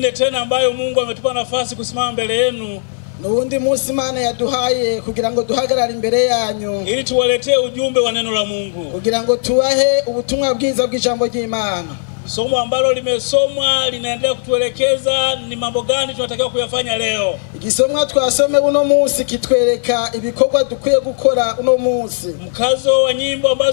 Nyingine tena ambayo Mungu ametupa nafasi kusimama mbele yenu. N'uwundi munsi imana yaduhaye kugira ngo duhagarare imbere yanyu. Ili tuwaletee ujumbe wa neno la Mungu, kugira ngo tuwahe ubutumwa bwiza bw'ijambo ry'imana. Somo ambalo limesomwa linaendelea kutuelekeza ni mambo gani tunatakiwa kuyafanya leo. igisomwa twasome uno munsi kitwereka ibikorwa dukwiye gukora uno munsi Mkazo wa nyimbo ambazo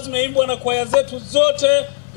zimeimbwa na kwaya zetu zote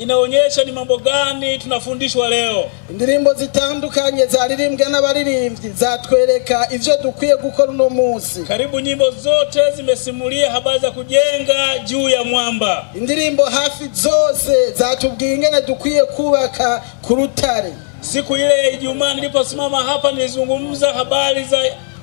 inaonyesha ni mambo gani tunafundishwa leo. indirimbo zitandukanye zaririmbwe n'abaririmbyi zatwereka ivyo dukwiye gukora uno munsi Karibu nyimbo zote zimesimulia habari za kujenga juu ya mwamba. indirimbo hafi zose zatubwiye ingene dukwiye kubaka kurutare Siku ile ya Ijumaa niliposimama hapa, nilizungumza habari za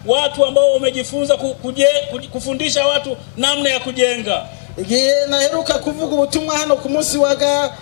watu ambao wamejifunza kuje, kufundisha watu namna ya kujenga. igihe naheruka kuvuga ubutumwa hano ku munsi wa ga ta-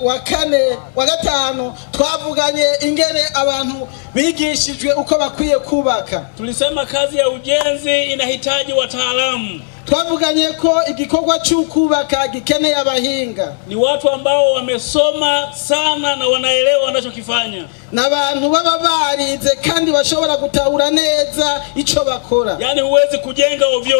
wa kane wa gatanu twavuganye ingene abantu bigishijwe uko bakwiye kubaka. Tulisema kazi ya ujenzi inahitaji wataalamu, twavuganye ko igikorwa cy'ukubaka gikeneye abahinga. Ni watu ambao wamesoma sana na wanaelewa wanachokifanya. N'abantu baba barize kandi bashobora gutahura neza icyo bakora yani huwezi kujenga ovyo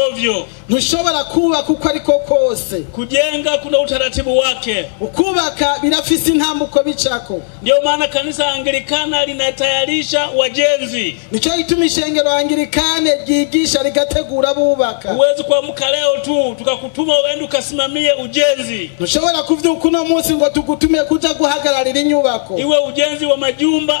ovyo. ntushobora kubaka uko ariko kose Kujenga kuna utaratibu wake. ukubaka birafise intambuko bicako Ndio maana kanisa Anglikana linatayarisha wajenzi. nicyo gituma ishengero angirikane ryigisha rigategura bubaka Huwezi kuamka leo tu tukakutuma uende ukasimamie ujenzi, ntushobora kuvyuka uno munsi ngo tugutume kuja guhagararira inyubako iwe ujenzi wa majumba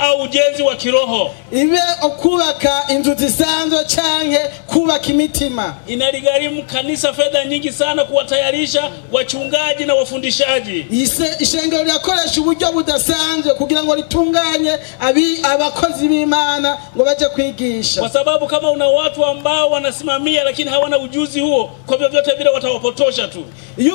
au ujenzi wa kiroho. ibe okubaka inzu zisanzwe canke kubaka imitima Inaligharimu kanisa fedha nyingi sana kuwatayarisha wachungaji na wafundishaji. Ise- ishengero rirakoresha uburyo budasanzwe kugira ngo ritunganye abi- abakozi b'imana ngo baje kwigisha kwa sababu kama una watu ambao wanasimamia lakini hawana ujuzi huo, kwa vyovyote vile watawapotosha tu. iyo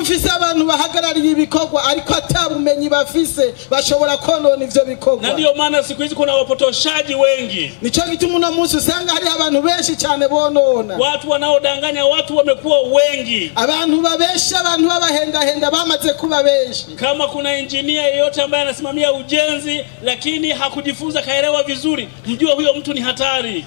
ufise abantu bahagarariye ibikorwa ariko ata bumenyi bafise bashobora konona ivyo Na bikorwa ndiyo maana siku hizi kuna wapotoshaji wengi, Nicho gituma uno munsi usanga hariho abantu benshi cyane bonona watu wanaodanganya watu wamekuwa wengi. abantu babesha abantu babahendahenda bamaze kuba benshi Kama kuna injinia yeyote ambaye anasimamia ujenzi lakini hakujifunza kaelewa vizuri, mjue huyo mtu ni hatari.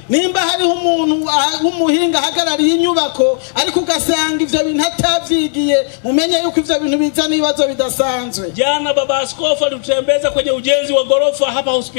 nimba hariho umuntu ah, w'umuhinga ahagarariye inyubako ariko ugasanga ivyo bintu atavyigiye mumenye yuko ivyo bintu bizana ibibazo bidasanzwe Jana baba askofu alitutembeza kwenye ujenzi wa gorofa hapa hospitali.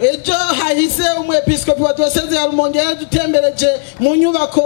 Ejo hahise umwepiskopi wa diyoseze ya rumonge yadutembereje mu nyubako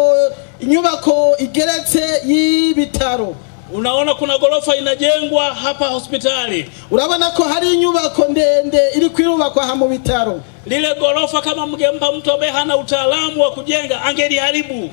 inyubako igeretse y'ibitaro. Unaona kuna gorofa inajengwa hapa hospitali. urabona ko hari inyubako ndende iri kwirubakwa aha mu bitaro Lile gorofa kama mngempa mtu ambaye hana utaalamu wa kujenga angeliharibu.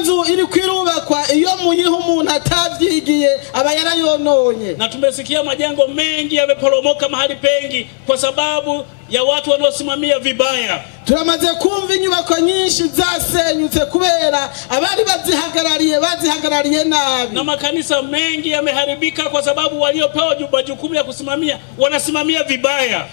nzu iri kwirubakwa iyo muyiha umuntu atavyigiye aba yarayononye Na tumesikia majengo mengi yameporomoka mahali pengi kwa sababu ya watu wanaosimamia vibaya. turamaze kumva inyubako nyinshi zasenyutse kubera abari bazihagarariye bazihagarariye nabi Na makanisa mengi yameharibika kwa sababu waliopewa ju- majukumu ya kusimamia wanasimamia vibaya.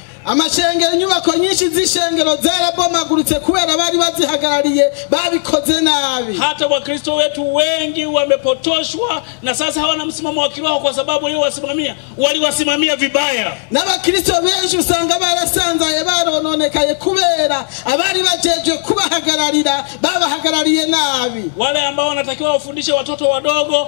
Amashengero inyubako nyinshi z'ishengero zarabomagurutse kubera bari bazihagarariye babikoze nabi Hata Wakristo wetu wengi wamepotoshwa na sasa hawana msimamo wa kiroho kwa sababu waliowasimamia waliwasimamia vibaya. n'abakristo benshi usanga barasanzaye barononekaye kubera abari bajejwe kubahagararira babahagarariye nabi Wale ambao wanatakiwa wafundishe watoto wadogo,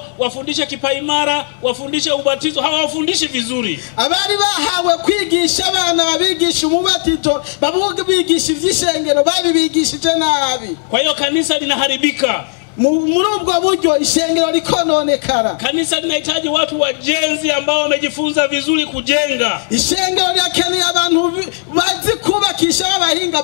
wafundishe kipaimara, wafundishe ubatizo, hawawafundishi vizuri. abari bahawe kwigisha abana babigisha umubatizo bavuga bigisha ivy'ishengero babibigishije nabi Kwa hiyo kanisa linaharibika. Muri ubwo buryo ishengero rikononekara Kanisa linahitaji watu wajenzi ambao wamejifunza vizuri kujenga, ishengero rirakeneye abantu bazi kubakisha b'abahinga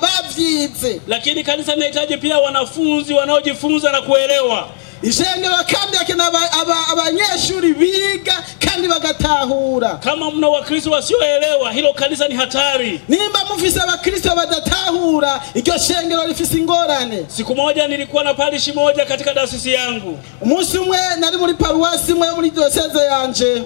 bavyize lakini kanisa linahitaji pia wanafunzi wanaojifunza na kuelewa. Aba- aba- abanyeshuri biga kandi bagatahura. Kama mna Wakristo wasioelewa, hilo kanisa ni hatari. nimba mufise abakristo badatahura iryo shengero rifise ingorane. Siku moja nilikuwa na parishi moja katika dasisi yangu, umunsi umwe nari muri paruwasi imwe muri dioseze yanje.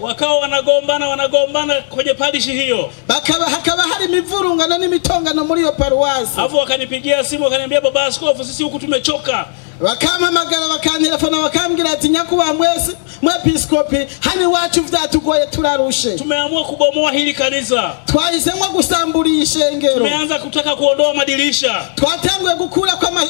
Wakawa wanagombana wanagombana kwenye parishi hiyo, bakaba hakaba hari imivurungano n'imitongano muri iyo paruwasi. Alafu wakanipigia simu wakaniambia, baba askofu, sisi huku tumechoka, bakampamagara bakantelefona bakambwira ati nyakuba mwese mwepiskopi hano iwacu vyatugoye turarushe. Tumeamua kubomoa hili kanisa. Twahisemo gusambura iyi shengero. Tumeanza kutaka kuondoa madirisha. Twatanguye gukura kwa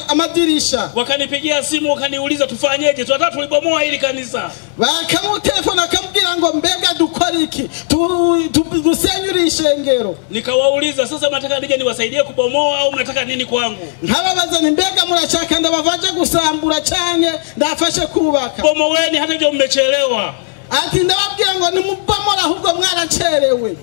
amadirisha. Wakanipigia simu wakaniuliza tufanyeje? Tunataka tulibomoa hili kanisa. Bakamutelefona akambwira ngo mbega dukora iki? Tu- tu- dusenyure iyi shengero. Nikawauliza sasa mnataka nije niwasaidie kubomoa au mnataka nini kwangu? Nkababaza ni mbega murashaka ndabavaje gusambura canke ndafashe kubaka. Bomoweni hata hivyo mmechelewa. Ati ndababwira ngo nimubomora ahubwo mwaracerewe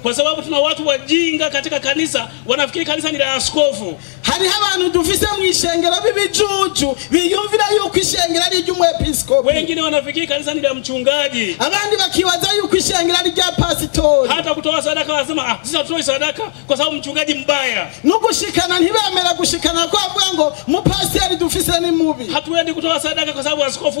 kwa sababu tuna watu wajinga katika kanisa wanafikiri kanisa ni la askofu. Hariho abantu dufise mu ishengero b'ibijuju biyumvira yuko ishengero ari iry'umwepiskopi wengine wanafikiri kanisa ni la mchungaji. Abandi bakiwaza yuko ishengero ari rya pasitori hata kutoa sadaka wanasema ah, sisi hatutoi sadaka kwa sababu mchungaji mbaya. No gushikana ntibemera gushikana kwa bavuga ngo umupasiteri dufise ni mubi. Hatuendi kutoa sadaka kwa sababu askofu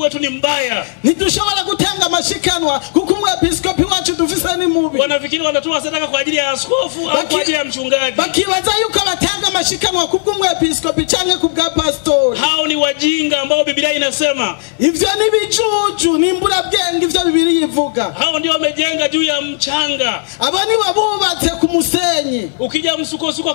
wetu ni mbaya. Ntidushobora gutanga amashikanwa kuko umwepiskopi wacu dufise ni mubi. Wanafikiri wanatoa sadaka kwa ajili ya askofu au kwa ajili ya mchungaji? bakibaza yuko batanga amashikanwa kubw'umwepiskopi canke kubwa pastori. hao ni wajinga ambao biblia inasema. Ivyo ni bijuju ni imburabwenge ivyo Biblia ivuga. hao ndio wamejenga juu ya mchanga. Abo ni wabubate ku musenyi. Ukija msukosuko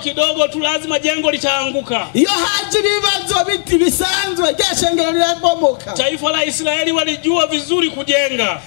kidogo tu lazima jengo litaanguka. Iyo haji bibazo biti bisanzwe rya shengero rirabomoka taifa la israeli walijua vizuri kujenga.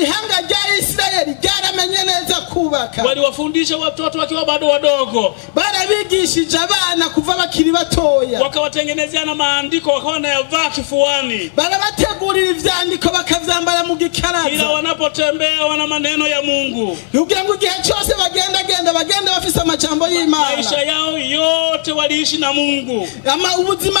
Ihanga rya Israeli ryaramenye neza kubaka waliwafundisha watoto wakiwa bado wadogo. Barabigishije abana kuva bakiri batoya. Wakawatengenezea na maandiko wakawa wanayavaa kifuani. Barabategurira ivyandiko bakavyambara mu gikaraza, ila wanapotembea wana maneno ya mungu. Kugira ngo igihe cyose bagendagenda bagende bafise amajambo maisha yao yote waliishi na mungu. Ama ubuzima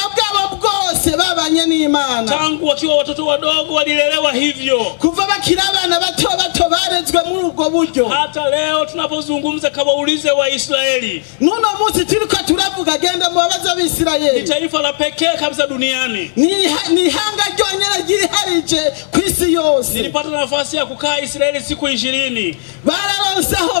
bwabo bwose babanye n'imana. Tangu wakiwa watoto wadogo walilelewa hivyo. Kuva bakiri abana bato bato barezwe muri ubwo buryo. Hata leo tunapozungumza kawaulize waisraeli. Nuno musi turiko turavuga genda mubabaze abisirayeli. ni taifa la pekee kabisa duniani. Ni ni hanga ryonyene ryiharije ku isi yose. Nilipata nafasi ya kukaa israeli siku ishirini. Bararonse aho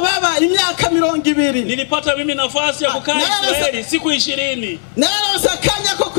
baba imyaka mirongo ibiri. Nilipata mimi nafasi ya kukaa Ah, israeli siku ishirini. Nararonse akanya ko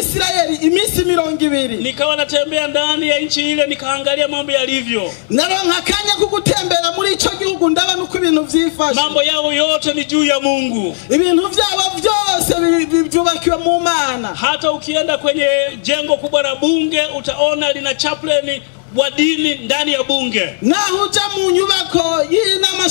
Israeli iminsi mirongo ibiri. Nikawa natembea ndani ya nchi ile nikaangalia mambo yalivyo. Naronka akanya ko gutembera muri ico gihugu ndabona uko ibintu vyifashe. Mambo yao yote ni juu ya mungu. Ibintu vyabo vyose vyubakiwe mu mana. Hata ukienda kwenye jengo kubwa la bunge utaona lina chaplain wa dini ndani ya bunge. Naho uja mu nyubako y'inama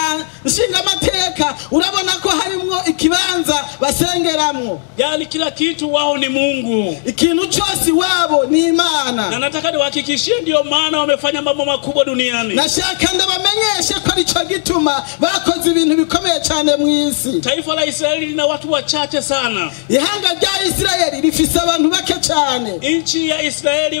nshingamateka urabona ko harimo ikibanza basengeramwo. Yani kila kitu wao ni mungu. Ikintu cose wabo ni imana. Na nataka niwahakikishie ndiyo maana wamefanya mambo makubwa duniani. Nashaka ndabamenyeshe ko arico gituma bakoze ibintu bikomeye cane mw'isi taifa la israeli lina watu wachache sana. Ihanga rya israeli rifise abantu bake cyane nchi ya israeli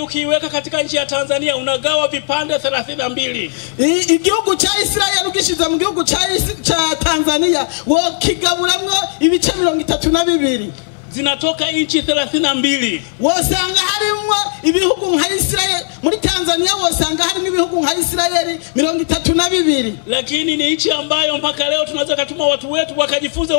ukiiweka katika nchi ya tanzania unagawa vipande 32 I- igihugu cha Israel ugishiza mu gihugu cha cha Tanzania wo wokigaburamwo ibice mirongo itatu na bibiri. Zinatoka inchi 32 wosanga harimwo ibihugu nka isirayeli muri Tanzania wosanga hari ibihugu nka Israeli mirongo itatu na bibiri. Lakini ni nchi ambayo mpaka leo tunaweza katuma watu wetu wakajifunza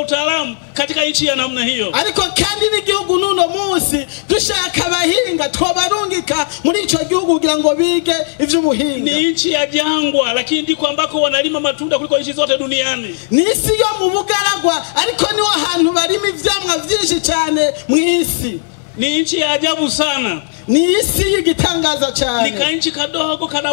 utaalamu katika nchi ya namna hiyo. Ariko kandi n'igihugu n'uno munsi dushaka abahinga twobarungika muri ico gihugu kugira ngo bige ivy'ubuhinga. Ni nchi ya jangwa lakini ndiko ambako wanalima matunda kuliko nchi zote duniani. Ni isi yo mu bugaragwa ariko niho hantu barima ivyamwa vyinshi cane mw'isi ni nchi ya ajabu sana. Ni isi y'igitangaza ni cane kanchi kadogo kana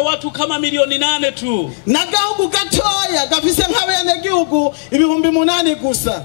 watu kama milioni nane tu. Na gahugu gatoya gafise nk'abenegihugu ibihumbi munani gusa.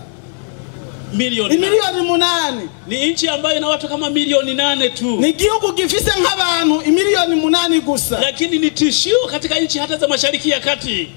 Milioni milioni munani. Ni nchi ambayo ina watu kama milioni nane tu. Ni gihugu gifise nk'abantu imiliyoni munani gusa. Lakini ni tishio katika nchi hata za mashariki ya kati.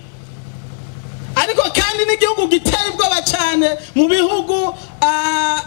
Ariko kandi ni gihugu giteye ubwoba cyane mu bihugu ah,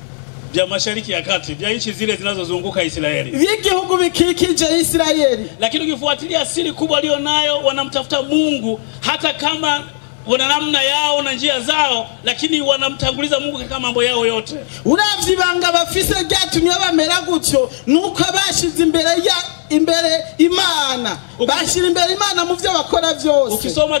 vya mashariki ya kati vya nchi zile zinazozunguka israeli. By'igihugu bikikije Israeli. lakini ukifuatilia siri kubwa aliyonayo, wanamtafuta mungu hata kama wana namna yao na njia zao lakini wanamtanguliza mungu katika mambo yao yote. Uravye ibanga bafise ryatumye bamera gutyo nuko bashize imbere ya imbere imana. Bashira imbere imana mu vyo bakora vyose. Ukisoma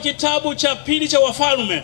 kitabu cha pili cha wafalme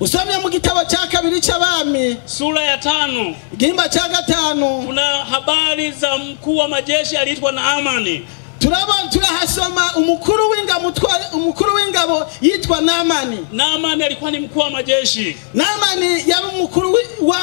usomye mu gitabo cya kabiri cy'abami sura ya tano. Igihimba cya gatanu. Kuna habari za mkuu wa majeshi aliitwa Naamani. Turabona turahasoma umukuru w'ingabo umukuru w'ingabo yitwa namani. Namani alikuwa ni mkuu wa majeshi, namani yari umukuru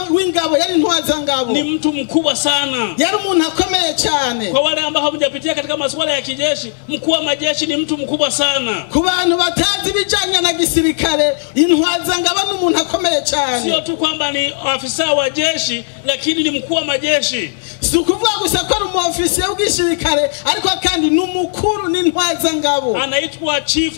w'ingabo yari ntwaza ngabo. Ni mtu mkubwa sana. yari umuntu akomeye cyane Kwa wale ambao hawajapitia katika masuala ya kijeshi, mkuu wa majeshi ni mtu mkubwa sana, ku bantu batazi ibijyanye na gisirikare intwaza ngabo ni umuntu akomeye cyane sio tu kwamba ni afisa wa jeshi, lakini ni mkuu wa majeshi. si ukuvuga gusa ko ari umuofisiye w'igisirikare ariko kandi ni umukuru n'intwazangabo Anaitwa Chief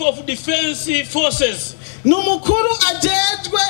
of Defense Forces. ni umukuru ajejwe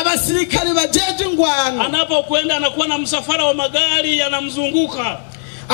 abasirikare bajejwe ingwano Anapokwenda anakuwa na msafara wa magari yanamzunguka.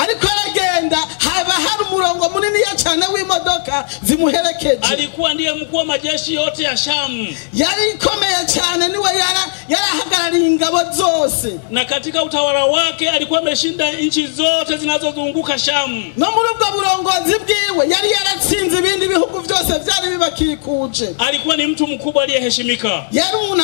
Ariko aragenda haba hari umurongo muniniya cyane w'imodoka zimuherekeje. Alikuwa ndiye mkuu wa majeshi yote ya Shamu, yari ikomeye cyane niwe yara- yarahagarariye ingabo zose. Na katika utawala wake alikuwa ameshinda nchi zote zinazozunguka Shamu. no muri ubwo burongozi bwiwe yari yaratsinze ibindi bihugu byose byari bibakikuje. Alikuwa ni mtu mkubwa aliyeheshimika. yari umuntu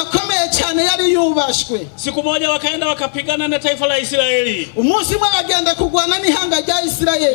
akomeye cyane yari yubashwe. Siku moja wakaenda wakapigana na taifa la Israeli, umunsi umwe bagenda isirayeli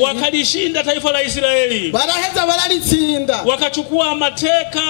wakalishinda taifa la Israeli, baraheza baralitsinda, wakachukua mateka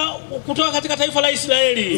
kutoka katika taifa la Israeli.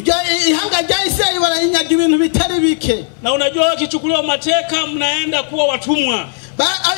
Ihanga rya Israeli barahinyaga ibintu bitari bike. Na unajua wakichukuliwa mateka, mnaenda kuwa watumwa.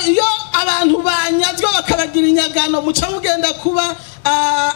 Iyo abantu banyazwa bakabagira inyagano. Muca mugenda kuba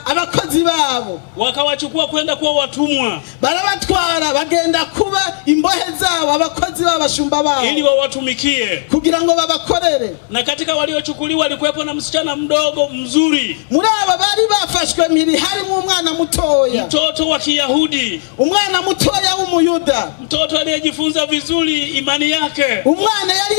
abakozi babo. Wakawachukua kwenda kuwa watumwa. Barabatwara bagenda kuba imbohe zabo abakozi b'abashumba ili babo. Wawatumikie. kugira ngo babakorere. Na katika waliochukuliwa alikuwepo na msichana mdogo mzuri, muri aba bari bafashwe mpiri harimo umwana mutoya. Mtoto wa Kiyahudi, umwana mutoya w'umuyuda mtoto aliyejifunza vizuri imani yake. umwana yari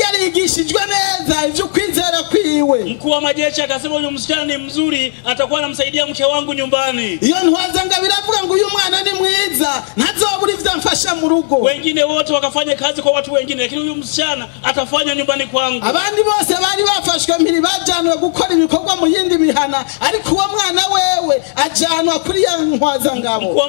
yarigishijwe neza ivyo kwizera kwiwe. Mkuu wa majeshi akasema, huyu msichana ni mzuri, atakuwa anamsaidia mke wangu nyumbani. iyo ntwazanga biravuga ngo uyu mwana ni mwiza ntazobura amfasha mu rugo. Wengine wote wakafanya kazi kwa watu wengine, lakini huyu msichana atafanya nyumbani kwangu. abandi bose bari bafashwe mpiri bajanwe gukora ibikorwa mu yindi mihana ariko uwo mwana wewe ajanwa kuri ya Mkuu ntwazangabo. Wa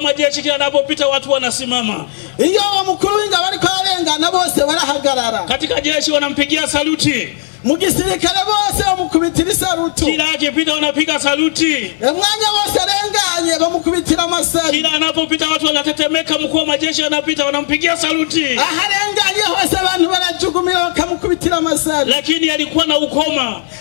majeshi kila anapopita watu wanasimama, iyo wa mukuru w'ingabo ariko arengana bose barahagarara. Katika jeshi wanampigia saluti, mu gisirikare bose bamukubitira isarutu. Kila akipita wanapiga saluti, mwanya wose arenganye bamukubitira amasari kila anapopita watu wanatetemeka. Mkuu wa majeshi anapita wanampigia saluti, aharenganye hose abantu barajugumira bakamukubitira amasari lakini alikuwa na ukoma.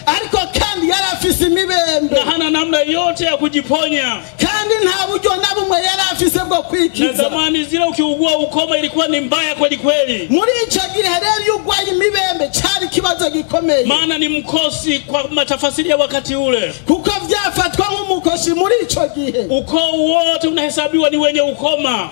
Ariko kandi yari afise imibembe. Na hana namna yote ya kujiponya. kandi nta buryo na bumwe yari afise bwo Na zamani zile ukiugua ukoma ilikuwa ni mbaya kweli kweli, muri ico gihe rero iyo urwaye imibembe cari ikibazo gikomeye maana ni mkosi kwa matafasiri ya wakati ule. kuko vyafatwa nk'umukosi muri ico gihe uko wote unahesabiwa ni wenye ukoma,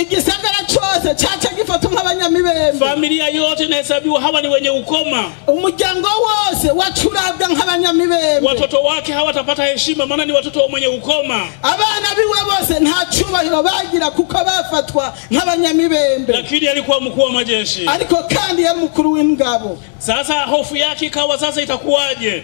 igisagara cose cyaca gifatwa nk'abanyamibembe familia yote inahesabiwa hawa ni wenye ukoma. umuryango wose wacurabwa nk'abanyamibembe Watoto wake hawatapata heshima, mana ni watoto wa mwenye ukoma. abana biwe bose nta cubahiro bagira kuko bafatwa nk'abanyamibembe Lakini alikuwa mkuu wa majeshi. ariko kandi yari mukuru w'ingabo Sasa hofu yake ikawa sasa itakuwaje?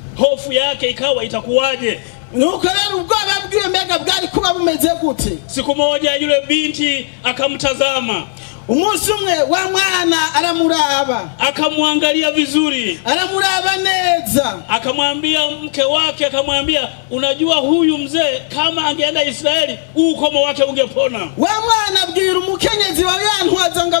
Hofu yake ikawa itakuwaje? nuko rero ubwoba bwiwe mbega bwari kuba bumeze gute Siku moja yule binti akamtazama, umunsi umwe wa mwana aramuraba. Akamwangalia vizuri, aramuraba neza. Akamwambia mke wake, akamwambia unajua, huyu mzee kama angeenda Israeli ukomo wake ungepona. wa mwana abwira umukenyezi wa yantwaza ngo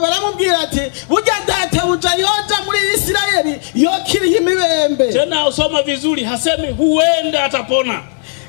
baramubwira ati burya data buja yoja muri israeli yokiriye imibembe. Tena usoma vizuri, hasemi huenda atapona,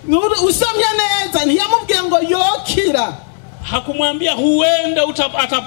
Nuru- usomye neza ntiyamubwiye ngo yokira hakumwambia huenda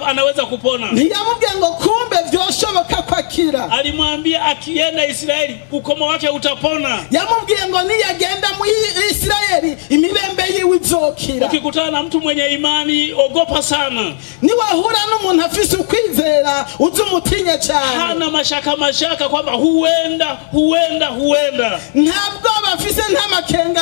anaweza kupona. ntiyamubwiye ngo kumbe vyoshoboka kwakira Alimwambia akienda Israeli ukoma wake utapona. yamubwiye ngo niyagenda mu israeli imibembe yiwe izokira Ukikutana na mtu mwenye imani, ogopa sana, niwahura n'umuntu afise ukwizera uze umutinye cyane hana mashaka mashaka kwamba huenda huenda huenda. nta bwoba afise nta makenga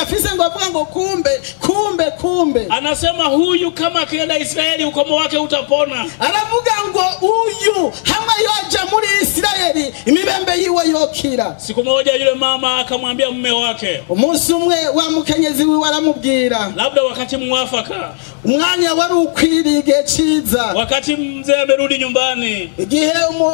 afise ngo avuga ngo kumbe kumbe kumbe anasema huyu kama akienda Israeli ukomo wake utapona. aravuga ngo uyu hamwe yoja muri isirayeli imibembe yiwe yokira. Siku moja yule mama akamwambia mume wake, umunsi umwe wa mukenyezi wiwe aramubwira labda wakati mwafaka, umwanya wari ukwiriye igihe ciza. Wakati mzee amerudi nyumbani, igihe umu-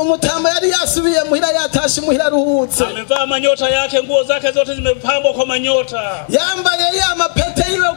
umutama yari yasubiye muhira yatashe muhira aruhutse amevaa manyota yake, nguo zake zote zimepambwa kwa manyota, yambaye ya mapete yiwe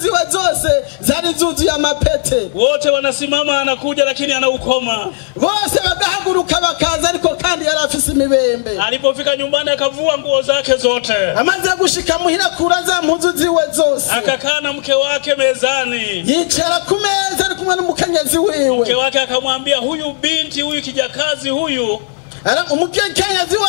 ziwe zose zari zuzuye amapete wote wanasimama, anakuja lakini anaukoma. Bose bagahaguruka bakaza ariko kandi yari afise imibembe. Alipofika nyumbani, akavua nguo zake zote, amaze gushika muhira kura za mpuzu ziwe zose. Akakaa na mke wake mezani. yicara ku meza ari kumwe n'umukenyezi wiwe. Mke wake akamwambia, huyu binti huyu kijakazi huyu Ara- umukenyezi we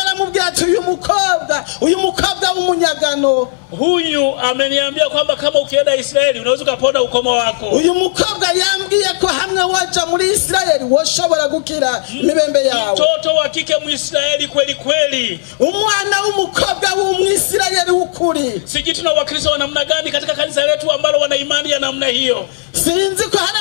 aramubwira ati uyu mukobwa uyu mukobwa w'umunyagano. Huyu ameniambia kwamba kama ukienda Israeli unaweza ukapona ukoma wako. uyu mukobwa yambwiye ko hamwe waja muri Israeli woshobora gukira imibembe yawe. Mtoto wa kike Mwisraeli kweli kweli. umwana w'umukobwa w'umwisirayeli w'ukuri Sijui tuna Wakristo wa namna gani katika kanisa letu ambalo wana imani ya namna hiyo, sinzi ko hari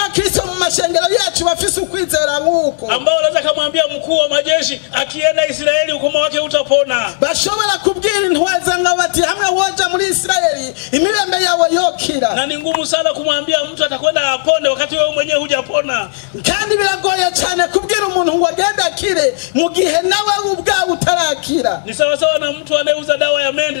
abakristo mu mashengero yacu bafise ukwizera nk'uko ambao wanaweza kamwambia mkuu wa majeshi akienda Israeli ukoma wake utapona. bashobora kubwira intwazanga bati hamwe woja muri isirayeli imirembe yawe yokira Na ni ngumu sana kumwambia mtu atakwenda apone wakati wewe mwenyewe hujapona. kandi biragoye cyane kubwira umuntu ngo agende akire mu gihe nawe ubwawe utarakira Ni sawasawa na mtu anayeuza dawa ya mende,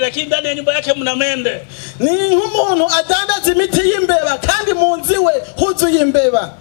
lakini ndani ya nyumba yake mna mende. ni nk'umuntu adandaza imiti y'imbeba kandi mu nzu iwe huzuye imbeba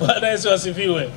Bwana Yesu asifiwe.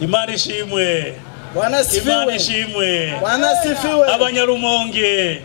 Imani shimwe, bwana shimwe. bwana sifiwe. Abanyarumonge,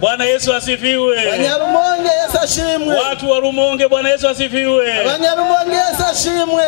Bwana Yesu asifiwe. abanyarumonge yesu ashimwe Watu wa Rumonge, Bwana Yesu asifiwe. abanyarumonge yesu ashimwe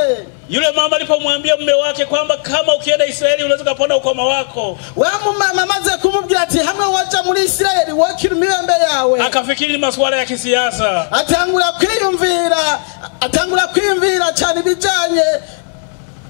Yule mama alipomwambia mume wake kwamba kama ukienda Israeli unaweza kupona ukoma wako, wa mama amaze kumubwira ati hamwe wacha muri Israeli wakirumiwe mbele yawe akafikiri masuala ya kisiasa. atangura kwiyumvira atangura kwiyumvira cyane bijanye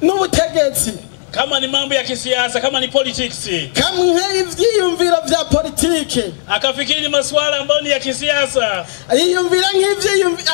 n'ubutegetsi Kama ni mambo ya kisiasa, kama ni politics, kamwe ivyiyumviro vya politike akafikiri ni masuala ambayo ni ya kisiasa. yiyumvira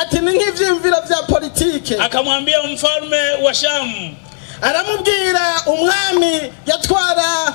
ati ni nk'ivyiyumviro vya politike Akamwambia mfalme wa Shamu, aramubwira umwami yatwara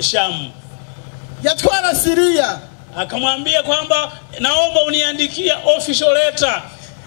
Shamu yatwara Siria, akamwambia kwamba naomba uniandikia official letter,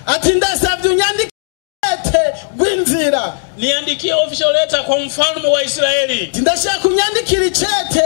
ati ndasavye unyandikete rw'inzira niandikie official letter kwa mfalme wa Israeli. Ndashaka kunyandikira icete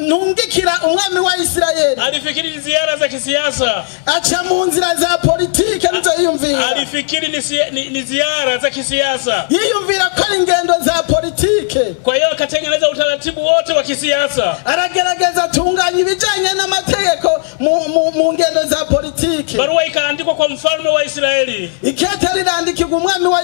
nungikira umwami wa isirayeli Alifikiri ni ziara za kisiasa, acha mu nzira za politike nizo yiyumvira alifikiri ni, ni, ni ziara za kisiasa. yiyumvira ko ari ingendo za politike Kwa hiyo akatengeneza utaratibu wote wa kisiasa, aragerageza tunganya ibijanye n'amategeko mu- mu mu ngendo za politike barua ikaandikwa kwa mfalme wa Israeli, ikete rirandikirwa umwami wa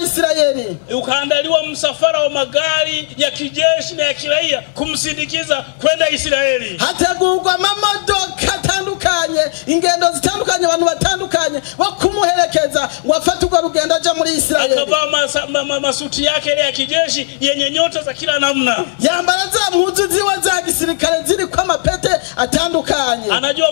Israeli. Ukaandaliwa msafara wa magari ya kijeshi na ya kiraia kumsindikiza kwenda Israeli. hategurwa amamodoka atandukanye ingendo zitandukanye abantu batandukanye bo kumuherekeza ngo afate urwo rugendo aja muri Israeli. Akavaa masa- ma, ma, masuti yake ile ya kijeshi yenye nyota za kila namna. yambara za mpuzu ziwe za gisirikare ziriko amapete atandukanye Anajua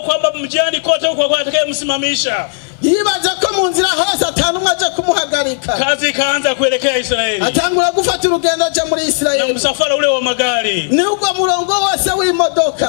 kwamba mjiani kote huko kwa atakayemsimamisha. Yibaza ko mu nzira hose atanumwe mwaje kumuhagarika Kazi ikaanza kuelekea Israeli atangura gufata urugendo aje muri Israeli na msafara ule wa magari ni uko murongo wose w'imodoka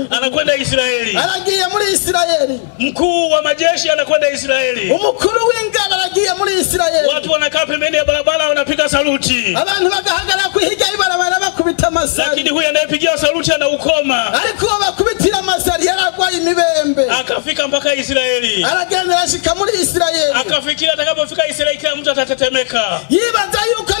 anakwenda Israeli. anagiye muri Israeli Mkuu wa majeshi anakwenda Israeli. umukuru w'ingabo anagiye muri Israeli Watu wanakaa pembeni ya barabara wanapiga saluti, abantu bagahagarara kuhiga ibarabara bakubita bakubita lakini huyu anayepigia saluti ana ukoma. ariko bakubitira amasari yaragwaye imibembe Akafika mpaka Israeli, aragenda arashika muri Israeli, akafikira atakapofika Israeli kila mtu atatetemeka. yibaza yuko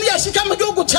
niyashika mu gihugu ca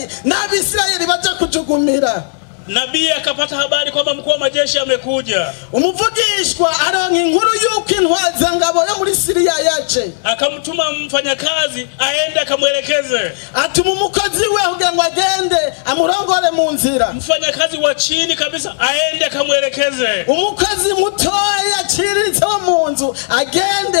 na n'abisirayeli baja kujugumira Nabii akapata habari kwamba mkuu wa majeshi amekuja, umuvugishwa aronka inkuru yuko intwazangabo yo muri siriya yaje. Akamtuma mfanyakazi aende akamwelekeze. atuma umukozi we kugira ngo agende amurongore mu nzira. Mfanyakazi wa chini kabisa aende akamwelekeze, umukozi mutoya aciriritse wo mu nzu agende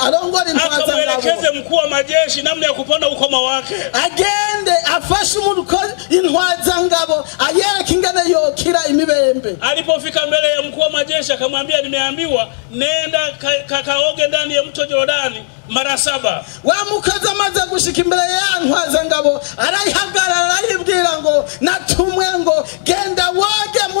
arongore intwazangabo akamwelekeze mkuu wa majeshi namna ya kupona ukoma wake. Agende afashe umukozi intwazangabo ayereke ingene yokira imibembe. Alipofika mbele ya mkuu wa majeshi akamwambia nimeambiwa nenda ka- kakaoge ndani ya mto Jordani mara saba. Wa mukozi amaze gushika imbere ya ntwazangabo arayihagarara arayibwira ngo natumwe ngo genda woge mu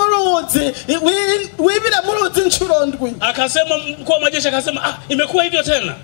ruzi wi- wibire mu ruzi inshuro ndwi akasema mkuu wa majeshi akasema ah, imekuwa hivyo tena.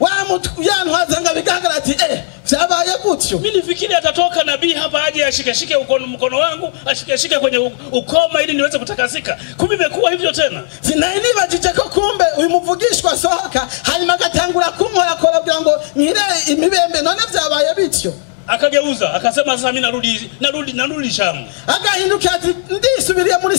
Wa mutu- ya ntwazangabo igahagarara ati eh vyabaye gutyo nilifikiri atatoka nabii hapa aje ashikeshike mkono wangu ashikeshike kwenye ukoma ili niweze kutakasika. Kumbe imekuwa hivyo tena. Sinari nibajije ko kumbe uyu muvugishwa asohoka hanyuma agatangura kunkorakora kugira ngo nyire imibembe none vyabaye bityo akageuza akasema sasa mimi narudi narudi narudi shamu. Agahinduka ati ndisubiriye muri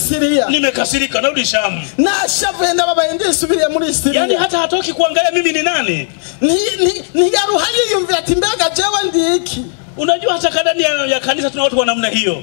Siria, nimekasirika narudi shamu. Na nashavuye ndababaye ndisubiriye muri yaani Yani hata hatoki kuangalia mimi ni nani. Ni- ni- ntiyaruha yumvi ati mbega jewe ndiki. Unajua hata kadani ya, ya kanisa tuna watu wa namna hiyo.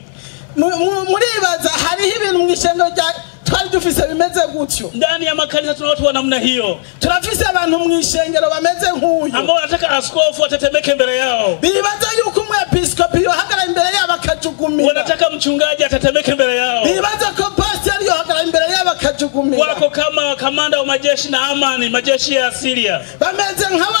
Muri baza muribaza hariho ibintu mu ishengero rya twari dufise bimeze gutyo. Ndani ya makanisa tuna watu wa namna hiyo. Turafise abantu mu ishengero bameze nk'uyu. Ambao wanataka askofu atetemeke mbele yao. Bibaza yuko umwepiskopi yohagarara imbere yabo akajugumira. Wanataka mchungaji atetemeke mbele yao. Bibaza ko pasiteri yohagarara imbere yabo akajugumira. Wako kama kamanda wa majeshi na amani majeshi ya Syria. Bameze nkawa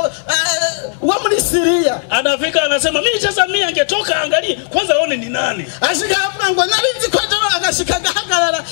wa uh, wa muri Syria. Anafika anasema mimi sasa mimi angetoka angalie kwanza aone ni nani. Ashika hapo ngo narinzi agashika agahagarara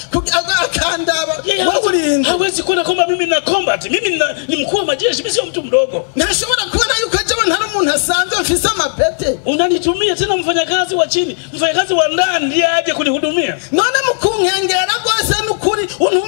akandaba. Waburinda. hawezi- kuona kwamba mimi na combat mimi ni mkuu wa majeshi mimi sio mtu mdogo. Nashobora kuona yuko ajaho ntari umuntu asanzwe mfise amapete unanitumia tena mfanyakazi wa chini mfanyakazi wa ndani ndiye aje kunihudumia? None mukunkengera rwose n'ukuri untumye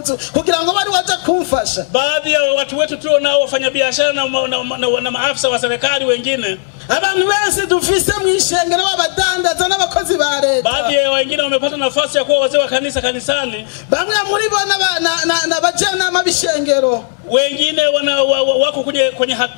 nzu kugira ngo bari waje kumfasha. Baadhi ya watu wetu tu nao wafanyabiashara na, na, na, na, na maafisa wa serikali wengine. Abantu benshi dufise mu ishengero b'abadandaza n'abakozi ba leta. baadhi ya wengine wamepata nafasi ya kuwa wazee wa kanisa kanisani. Bamwe muri bo na, na- na- n'abajanama b'ishengero. Wengine wana, wa, wa, wako kwenye, kwenye ha,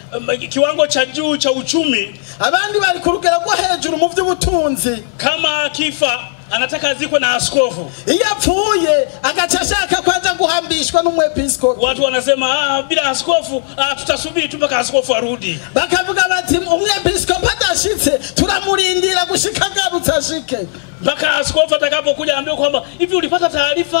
um, kiwango cha juu cha uchumi. Abandi bari ku rugero rwo hejuru mu by'ubutunzi kama akifa anataka azikwe na askofu. Iyo apfuye kwanza ashaka na n'umwepiskopi watu wanasema ah, bila askofu ah, tutasubiri tu mpaka askofu arudi. Bakavuga bati umwepiskopi adashitse turamurindira gushika agarutse ashike mpaka askofu atakapokuja ambiwe kwamba hivi ulipata taarifa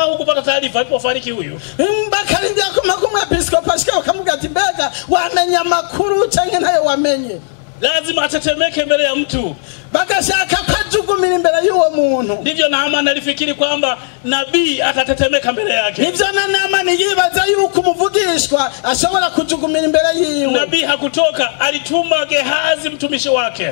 au kupata taarifa? Alipofariki huyu. Mpaka lindia kuma ko ashike ashika bakamuga ati mbega wamenya makuru canke nayo wamenye. Lazima atetemeke mbele ya mtu bagashaka kajugumira imbere y'uwo muntu. Ndivyo naamani alifikiri kwamba nabii akatetemeka mbere yake. Nivyo na naamani yibaza yuko umuvugishwa ashobora kujugumira imbere yiwe. Nabii hakutoka alituma gehazi mtumishi wake.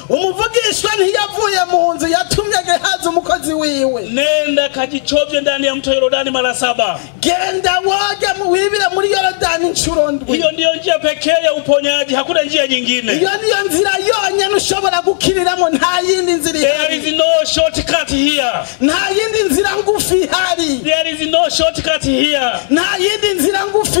Umuvugishwa ntiyavuye mu nzu yatumye gehazi umukozi wiwe. Nenda kajichovye ndani ya mto yorodani mara saba. Genda woge wibire muri yorodani nshuro ndwi. Hiyo ndiyo njia pekee ya uponyaji hakuna njia nyingine. Iyo niyo nzira yonyene ushobora gukiriramo nta yindi nzira there is ihari no shortcut here. Nta yindi nzira ngufi ihari. There is no shortcut here. Nta yindi nzira ngufi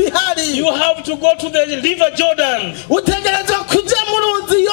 ihari. You have to go to the river jordan. Utegerezwa kujya mu ruzi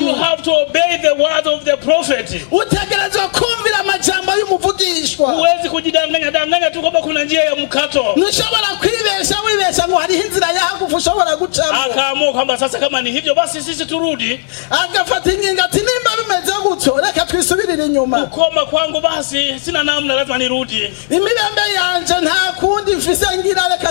you have to obey the word of the prophet. Utegerezwa kumvira amajambo y'umuvugishwa. Huwezi kujidanganya danganya tu kwamba kuna njia ya mkato. Ntushobora kwibesha wibesha ngo hariho inzira yahagufu ushobora gucamo. Akaamua kwamba sasa kama ni hivyo basi sisi turudi. Akafata ingingo ati nimba bimeze gutyo reka twisubirire inyuma. Ukoma kwangu basi sina namna lazima nirudi. Imirembe yanje nta kundi mfise ngira reka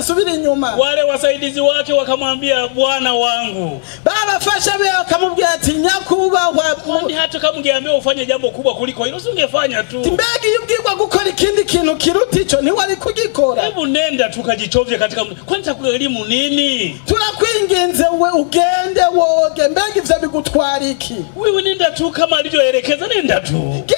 nsubire inyuma. Wale wasaidizi wake wakamwambia bwana wangu. Babafasha be bakamubwira ati nyakubahwa kandi hata kama ungeambiwa ufanye jambo kubwa kuliko hilo usingefanya tu? Mbega iyo ubwirwa gukora ikindi kintu kiruta ico ntiwari kugikora. Hebu nenda tukajichovye katika kwani takugharimu nini? Turakwinginze we ugende woge mbega ivyo bigutwara iki wewe nenda tu kama alivyoelekeza nenda tu genda nk'uko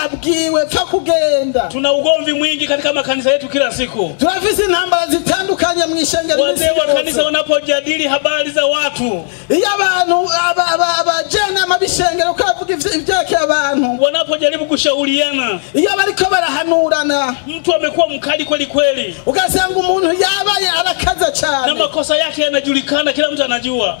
wabwiwe cyo kugenda. Tuna ugomvi mwingi katika makanisa yetu kila siku. Turafise intambara zitandukanye mu ishengero wazee wa kanisa wanapojadili habari za watu. Iyo abantu aba- aba- abajanama b'ishengero ko bavuga ivy- ivyerekeye abantu. Wanapojaribu kushauriana, iyo bariko barahanurana. Mtu amekuwa mkali kweli kweli. Ugasanga umuntu yabaye arakaza na cyane makosa yake yanajulikana, kila mtu anajua,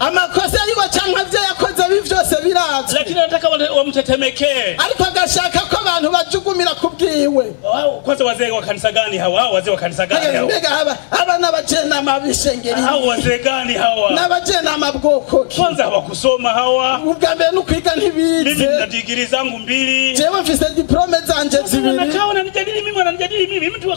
amakosa yiwe cyangwa ivyo yakoze bivyose vyose birazwi lakini anataka wamtetemekee. ariko agashaka ko abantu bajugumira ku bwiwe Wao, Kwanza wazee wa kanisa gani hawa? Wazee wa kanisa gani hawa? mbega aba aba n'abajenama b'ishengero Hao wazee gani hawa? n'abajenama bwoko ki Kwanza hawakusoma hawa. ubwa mbere n'ukwiga Mimi ntibize nina digiri zangu mbili. jewe mfise diplome zanje zibiri Wanakaa wananijadili mimi, wananijadili mimi, mtu wa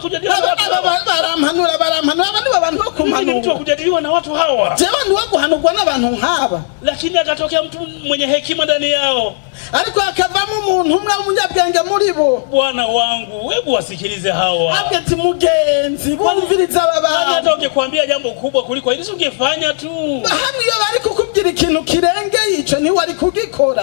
kujadiliwa na Aba- watu aba hawa. ba- barampanura barampanura aba nibo bantu bo Mimi ni mtu wa kujadiliwa na watu hawa, jewe ndiwo guhanurwa n'abantu nk'aba lakini akatokea mtu mwenye hekima ndani yao. Ariko hakavamo umuntu umwe w'umunyabwenge muri bo Bwana wangu, hebu wasikilize hawa. ati mugenzi bumviriza aba Kwani hata ungekwambia jambo kubwa kuliko hili, ungefanya tu. hamwe iyo bari kukubwira ikintu kirengeye ico ntiwari kugikora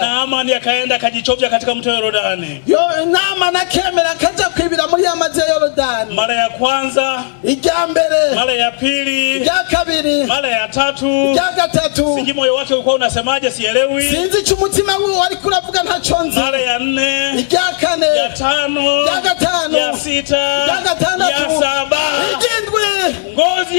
Naamani akaenda akajichovya katika mto Yordani. yo Naamani akemera akaja kwibira muri ya mazi ya yorodani Mara ya kwanza, irya mbere mara ya pili, irya kabiri mara ya tatu. irya gatatu Sijui moyo wake ulikuwa unasemaje, sielewi. sinzi ico umutima wiwe wari kuravuga ntacyo nzi. Mara ya nne, irya kane ya tano, Ya gatano, ya sita, ya gatandatu, ya saba. irindwi Ngozi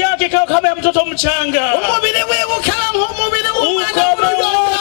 yake kama ya mtoto mchanga, umubiri wiwe ukaba nk'umubiri w'umwana ukoma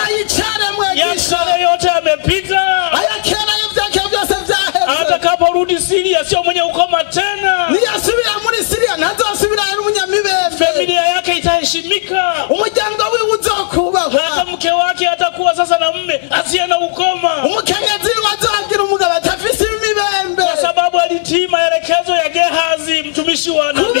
Atakaporudi Siria sio mwenye ukoma tena, niyasubira muri siriya ntazosubira ari umunyamibembe. Familia yake itaheshimika, umuryango wiwe uzokubahwa hata mke wake atakuwa sasa na mme asiye na ukoma, umukenyezi wazagira umugabo atafise imibembe. Kwa sababu alitii maelekezo ya Gehazi mtumishi wa nabii.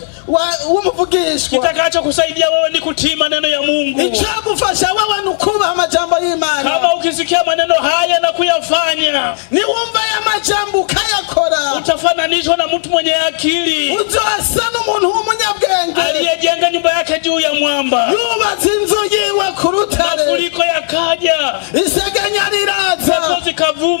W'umuvugishwa Kitakacho kusaidia wewe ni kutii maneno ya Mungu. Ichakufasha wewe ni majambo ya y'imana Kama ukisikia maneno haya na kuyafanya, niwumva ya majambo ukayakora utafananishwa na mtu mwenye akili. Uzosa n'umuntu w'umunyabwenge aliyejenga nyumba yake juu ya mwamba. yubatse inzu yiwe ku rutare. Mafuriko yakaja, isegenya riraza pepo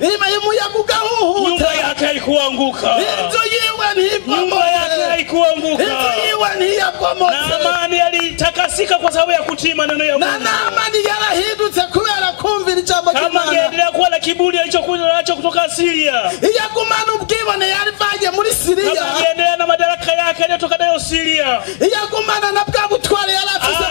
imirimo ya y'umuyaga ugahuhuta nyumba yake haikuanguka, inzu yiwe nyumba yake haikuanguka. inzu yiwe ntiyabomotse Naamani alitakasika kwa sababu ya kutii maneno ya na Mungu. namani yarahindutse kubera kumvira ijambo Kama ry'imana angeendelea kuwa na kiburi alichokuja nacho kutoka Siria, iyo agumana ubwibone yarivanye muri Siria, kama angeendelea na madaraka yake aliyotoka nayo Siria, iyo agumana na bwa butware yari afise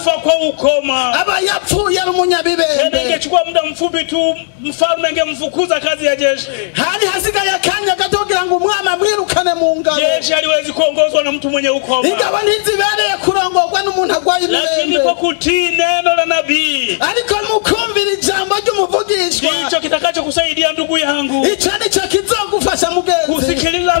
angekufa kwa ukoma. aba yapfuye ari Tena umunyabibembe ingechukua muda mfupi tu, mfalme angemfukuza kazi ya jeshi. hari hasigaye akanya gato kugira ngo umwami amwirukane mu ngabo Jeshi haliwezi kuongozwa na mtu mwenye ukoma, ingabo ntizibereye kurongorwa n'umuntu arwaye lakini kwa kutii neno la nabii. Ariko mukumvira ijambo ry'umuvugishwa kitakacho kitakachokusaidia ndugu yangu, ico nico kizogufasha mugenzi kusikiliza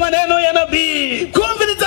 maneno ya nabii, amajambo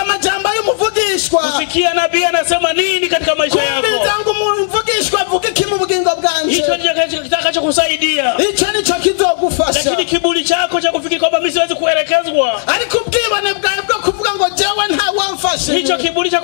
y'umuvugishwa kusikia nabii anasema nini katika maisha yako. zangu ngo umuvugishwa avuge iki mu bugingo bwanje Hicho ndicho kitakachokusaidia. ico nico kizogufasha Lakini kiburi chako cha kufikiri kwamba mimi siwezi kuelekezwa, ariko ubwibone bwawe bwo kuvuga ngo jewe nta wamfashe hicho kiburi cha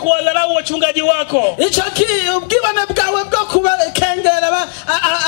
kuwadharau wachungaji wako, hicho ubwibone bwawe bwo kubakengera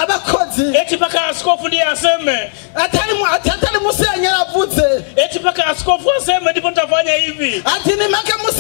abakozi eti paka askofu ndiye aseme, atari atari musenyera avuze eti paka askofu aseme ndipo nitafanya hivi. ati nimake musenyeri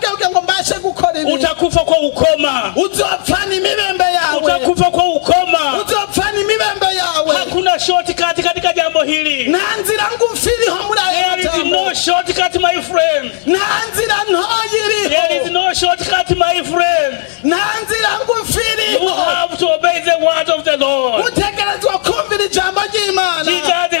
kugira ngo mbashe gukora ibi Utakufa kwa ukoma, uzopfana imibembe yawe utakufa kwa ukoma. uzopfana imibembe yawe Hakuna shortcut katika jambo hili. nta nzira ngufi iriho muri There is no shortcut my friend. nta nzira ntoya There is no shortcut my friend. nta nzira ngufi You have to obey the word of the Lord. utegerezwa kumvira ijambo ry'imana Jesus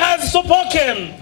has spoken.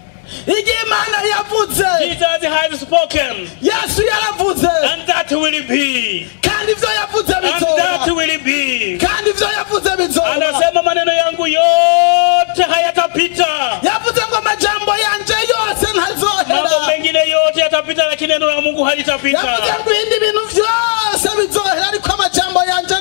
Imana yavuze Jesus has spoken. yesu yaravuze And that will be. kandi ivyo yavuze And that will be. kandi ivyo yavuze bizoba Anasema maneno yangu yote hayatapita. yavuze ngo majambo yanje yose Mambo ntazohera mengine yote yatapita, lakini neno la Mungu yavuze halitapita. ngo ibindi bintu vyose bizohera ariko amajambo yanje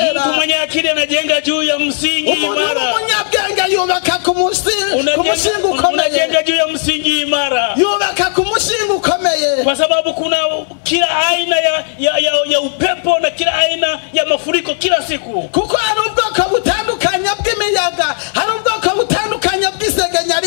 ntazohera Mtu mwenye akili anajenga juu ya msingi imara. umunyabwenge yubaka ku musi- ku mushinga ukomeye unajenga juu ya msingi imara. yubaka ku mushinga ukomeye kwa sababu kuna kila aina ya, ya, ya, ya upepo na kila aina ya mafuriko kila siku. Kuko hari ubwoko butandukanye bw'imiyaga. Hari ubwoko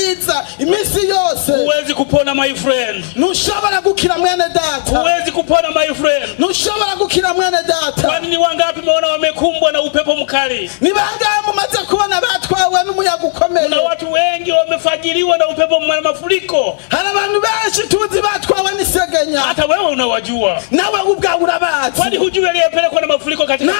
bw'isegenya imisi iminsi yose. Uwezi kupona my friend. Ntushobora gukira mwene data. Uwezi kupona my friend. Ntushobora gukira mwene data. Kwani ni wangapi meona wamekumbwa na upepo mkali? Ni bangahe mumaze kubona batwawe n'umuyaga ukomeye? Kuna watu wengi wamefagiliwa na upepo na mafuriko. Hari abantu benshi tuzi batwawe n'isegenya. Hata wewe unawajua. Nawe ubwawe urabazi kwani hujui aliyepelekwa na mafuriko katika na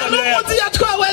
n'umuzi yatwawe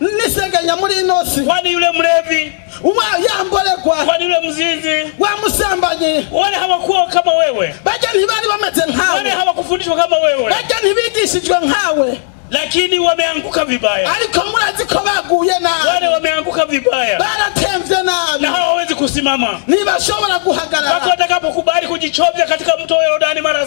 n'isegenya muri ino si. Kwani yule mlevi uwa yamboregwa kwani yule mzizi? wa musambanyi wale hawakuwa kama wewe? Bajya ntibari bameze wale nkawe hawakufundishwa kama wewe? Bajya ntibigishijwe nkawe lakini wameanguka vibaya. Ariko murazi ko baguye wale wameanguka vibaya. Baratemvye nabi na hawawezi kusimama. Ntibashobora mpaka guhagarara. Watakapokubali kujichovya katika mto wa Yordani mara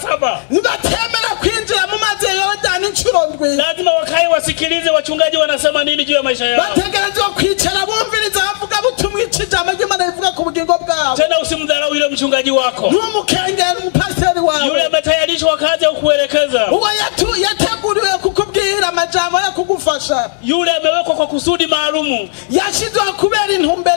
saba. Ntibatemera kwinjira mu mazi ya Yordani inshuro ndwi. Lazima wakae wasikilize wachungaji wanasema nini juu ya maisha yao. Bategerezwa kwicara bumviriza avuga butumwa ico ijambo ry'imana rivuga ku bugingo bwabo. Tena usimdharau yule mchungaji wako. Ntumukengera umupasiteri yule ametayarishwa kazi ya kukuelekeza uwo yatu- yateguriwe kukubwira amajambo yo kugufasha. Yule amewekwa kwa kusudi maalumu. Yashizwa kubera intumbero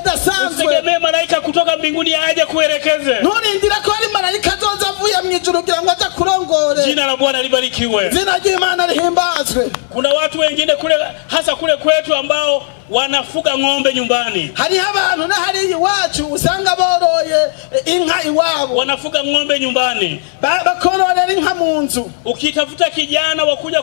idasanzwe. Usitegemee malaika kutoka mbinguni aje kuelekeze. Nturindire ko ari malaika azoza avuye mu ijuru kugira ngo kurongore. Jina la bwana libarikiwe. Izina ry'imana lihimbazwe. kuna watu wengine kule hasa kule kwetu ambao wanafuga ng'ombe nyumbani. Hariho abantu na n'ahari iwacu usanga boroye inka iwabo. Wanafuga ng'ombe nyumbani. Ba- bakororera inka mu nzu. Ukitafuta kijana wakuja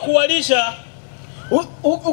kuwalisha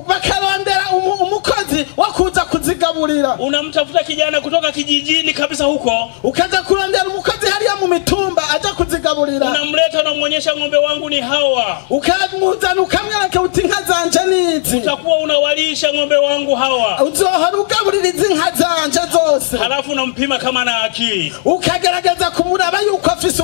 bakarondera umu- umukozi wa kuza kuzigaburira. Unamtafuta kijana kutoka kijijini kabisa huko. Ukaza kurondera umukozi hariya mu mitumba aja kuzigaburira. Unamleta unamwonyesha ng'ombe wangu ni hawa. Ukamuzana ukamwereka uti inka zanje nizi utakuwa unawalisha ng'ombe wangu hawa. Uzohora ugaburira izi nka zanje zose. Halafu unampima kama na akili. Ukagerageza kumuraba yuko afise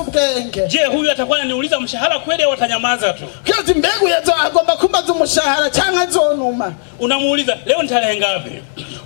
ubwenge. Je huyu atakuwa ananiuliza mshahara kweli au atanyamaza tu? Kazi mbegu yezo agomba kumbaza umushahara canke zonuma. Unamuuliza leo ni tarehe ngapi?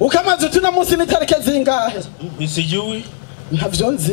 Ukamaze tuna musi ni tarike zingahe? Sijui. Ntavyo nzi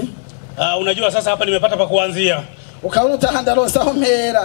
uh, unajua sasa hapa nimepata pa kuanzia. Ukaona utaha ndaronsaho mpera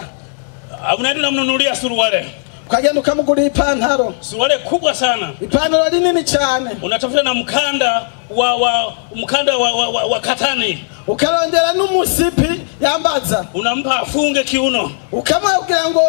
uh, unaenda unamnunulia suruale ukagenda ukamugura ipantaro. Suwale kubwa sana. Ipantaro rinini cyane. Unatafuta na mkanda wa, wa mkanda wa, wa, wa, wa katani. Ukarondera n'umusipi yambaza. Unampa afunge kiuno. Ukamubwira ngo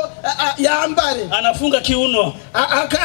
yambare. Anafunga kiuno.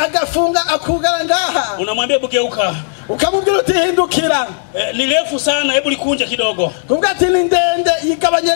Agafunga akugara ngaha. Unamwambia bugeuka. Geuka ukamubwira uti hindukira. Eh, ni refu sana hebu likunje kidogo. Kuvuga ati ni ndende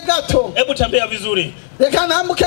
gato. Hebu tembea vizuri reka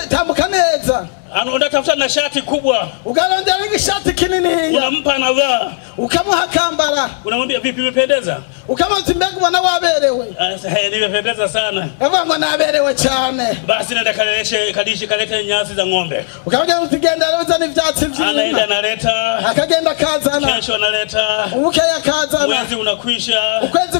tambuka neza. Unatafuta na shati kubwa. Ukarondera n'igishati kininiya unampa anavaa ukamuha kambara, unamwambia vipi imependeza? Ukamuha timbegu bwana waberewe Ah, eh, nimependeza sana. Avuga ngo naberewe cyane basi nenda kaleshe kalishi kalete nyasi za ng'ombe. Ukamubwira utigenda genda rero uzana ivyatsi anaenda vy'inka analeta. Akagenda kazana, kesho analeta. Ubukeya akazana mwezi unakwisha. Ukwezi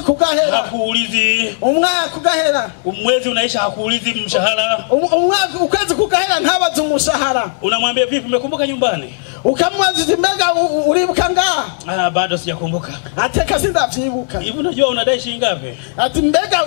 kugahera hakuulizi. Umwaka kugahera, mwezi unaisha hakuulizi mshahara. Um- umwaka ukwezi kukahera ntabaze umushahara unamwambia vipi umekumbuka nyumbani? Ukamwazizi mbega u- u- uribuka ngaha ah, bado sijakumbuka. Ateka sindavyibuka hivi unajua unadai shilingi ngapi? Ati mbega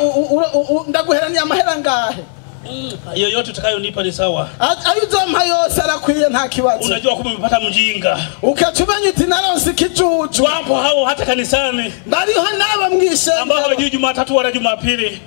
ndaguherania amahera ngahe? Yoyote utakayonipa ni sawa. Ayuzompa yose arakwiye nta kibazo unajua kumbe umepata mjinga. Ukaca umenya uti naronse ikijuju wapo hao hata kanisani. Bariho n'abo ambao hawajui jumatatu wala jumapili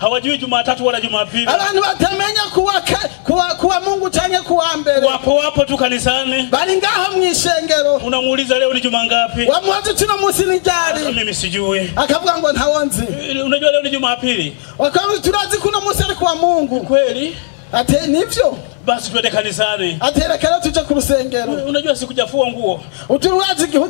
hawajui jumatatu wala jumapili. Abantu batamenya kuwa, kuwa, kuwa mungu canke kuwa mbere wapo wapo tu kanisani. Bali ngaho mw'ishengero unamuuliza leo ni juma ngapi? Wamubaza uti musi ni jari, mimi sijui. Akavuga ngo ntawonzi. unajua leo ni jumapili. Wakati tunazi kuna musi uno munsi ari kuwa mungu kweli? Ate nivyo basi twende kanisani. Atereka rero tuje ku rusengero. Unajua sikujafua nguo. Uti urazi igihe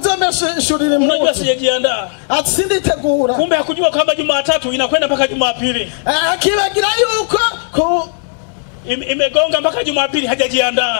mmoja. unajua sijajiandaa. Ati sinditegura. Kumbe hakujua kwamba jumatatu inakwenda mpaka jumapili. Akibagira yuko ku imegonga mpaka jumapili hajajiandaa.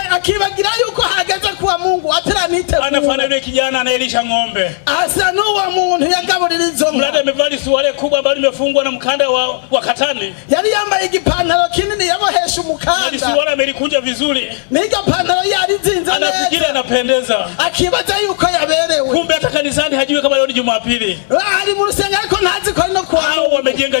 Akibagira yuko hageze kuwa mungu anafanya ataranitegura yule kijana anaelisha ng'ombe. Asa n'uwo muntu yagaburira izo nka amevaa suwale kubwa ambayo limefungwa na mkanda wa, wa katani. Yamba yambaye igipantaro kinini yabohesha na umukanda Nilisiona amelikunja vizuri. N'iryo pantaro yarizinze anafikiri neza. Anapendeza. Akibaza yuko yaberewe. Kumbe hata kanisani hajui kama leo ni jumapili. Ali mu rusengero ariko ntazi ko no kuwa hao wamejenga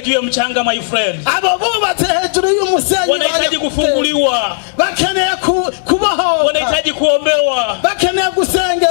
juu ya mchanga my friend. Abo bubatse hejuru umusenyi wanahitaji kufunguliwa, bakeneye ku- kubohoka. Wanahitaji kuombewa. Bakeneye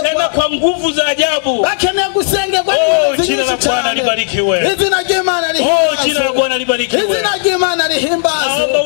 tena kwa nguvu za ajabu. bakeneye gusengerwa Oh, jina la Bwana libarikiwe. izina ry'imana Oh, jina la Bwana libarikiwe. izina ry'imana Naomba rihimbazwe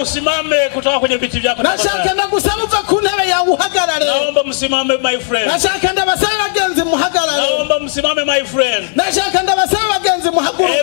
usimame kutoka kwenye viti vyako nashaka uva ku ntebe yawe uhagarare Naomba msimame my friend. nashaka ndabasabe bagenzi muhagarare Naomba msimame my friend. nashaka ndabasabe bagenzi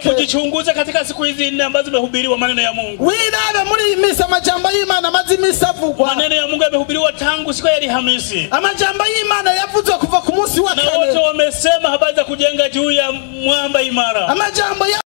Hebu jichunguze katika siku hizi nne ambazo zimehubiriwa maneno ya Mungu. wirabe muri iyi majambo y'imana amaze iminsi avugwa Maneno ya Mungu yamehubiriwa tangu siku ya Alhamisi, amajambo y'imana yavuzwe kuva ku munsi wa na wote wamesema habari za kujenga juu ya mwamba imara. amajambo ya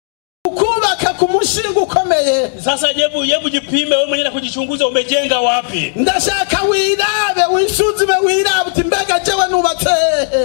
kubaka ku mushinga ukomeye Sasa yebu jipime wewe mwenyewe na kujichunguza, umejenga wapi? ndashaka wirabe wisuzume wirabe uti mbega jewe nubatse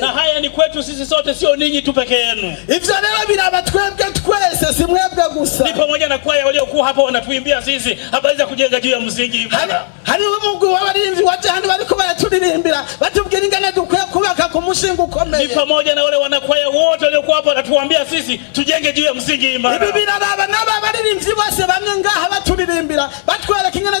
Na haya ni kwetu sisi sote, sio ninyi tu peke yenu. ivyo rero biraba twebwe twese si mwebwe gusa Ni pamoja na kwaya waliokuwa hapa wanatuimbia sisi habari za kujenga juu ya msingi Hari- imara. hariho umugwi w'abarinzi waje hano bariko baraturirimbira batubwira ingene dukwiye kubaka ku mushinga Ni ukomeye pamoja na wale wanakwaya wote waliokuwa hapa wanatuambia sisi tujenge juu ya msingi ibi biraraba n'aba baririmbyi bose bamwe ngaha baturirimbira batwereka ingene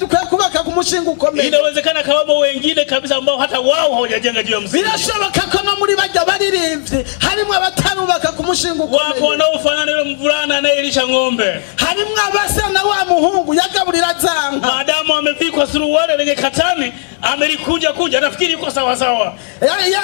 dukwiye kubaka ku mushinga ukomeye. Inawezekana kawamo wengine kabisa ambao hata wao hawajajenga juu ya msingi. birashoboka ko no muri bajya baririmbyi harimo abatarubaka ku mushinga Wapo ukomeye wanaofanana na yule mvulana anayelisha ng'ombe, harimo abasa na wa muhungu yagaburira zanga maadamu amevikwa suruwale lenye katani, amelikuja kuja nafikiri yuko sawa sawa.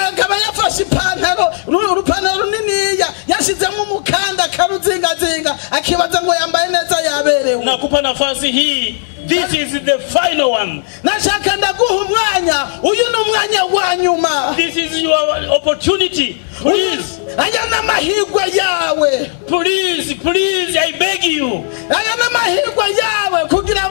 Akaba yafashe ipantaro ru- urupantaro runiniya yashizemo umukanda karuzingazinga akibaza ngo yambaye neza yaberewe Nakupa nafasi hii, this is the final one. nashaka ndaguha umwanya uyu ni umwanya wa nyuma This is your opportunity. Please, aya ni amahirwe yawe please, please, I beg you. aya ni amahirwe yawe kugira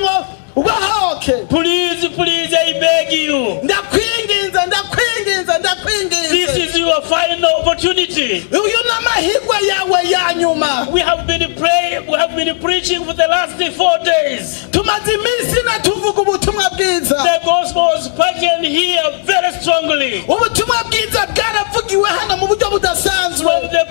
ngo ubahoke Please, please, I beg you. ndakwinginze ndakwinginze This ndakwinginze is your final opportunity. uyu ni amahirwe yawe ya nyuma We have been praying, we have been preaching for the last four days. tumaze iminsi na tuvuga ubutumwa bwiza The gospel was spoken here very strongly. ubutumwa bwiza bwaravugiwe hano mu buryo budasanzwe From the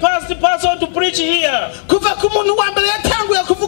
first person to preach here, kuva ku muntu wa mbere yatanguye kuvuga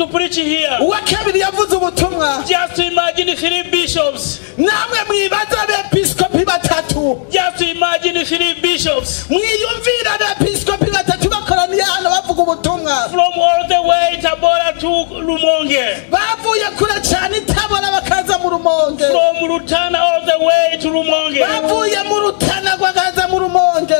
to preach here. uwa kabiri yavuze ubutumwa Just to imagine three bishops. namwe mwibaza abepiskopi batatu Just to imagine three bishops mwiyumvira abepiskopi batatu bakoraniye hano bavuga ubutumwa from all the way Tabora to Lumonge, bavuye kure cyane itabora bakaza mu rumonge from Rutana all the way to Lumonge. bavuye mu rutana bakaza mu rumonge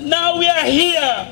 Now we are here.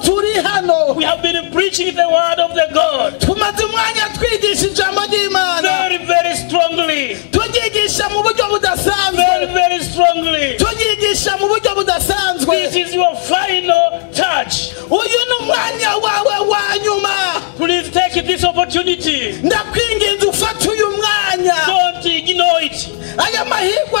Hano We have been preaching the word of the God tumaze umwanya twigisha ijambo ry'imana very, very strongly. turyigisha mu buryo budasanzwe Very, very strongly. turyigisha mu buryo budasanzwe This is your final touch. uyu ni umwanya wawe wa nyuma Please take this opportunity. ndakwinginze ufate uyu mwanya Don't ignore it. aya mahirwe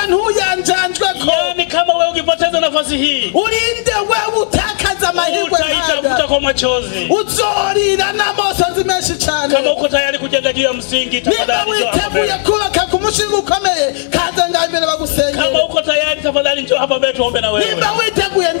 ntuyanjanjweko Yani kama wewe ukipoteza nafasi hii, urinde wewe amahirwe nkaya kwa machozi. uzorira n'amosozi menshi cyane Kama uko tayari kujenga juu ya msingi, tafadhali hapa witeguye mbele. kubaka ku mushinga ukomeye kaza ngaho bagusengere Kama uko tayari, tafadhali njoo hapa mbele tuombe na wewe, niba witeguye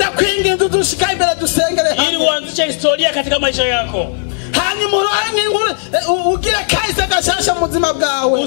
imbere dusengere ili uanzishe historia katika maisha yako. Hanyuma urange inkuru eh, u- ugire kahise gashasha mu buzima bwawe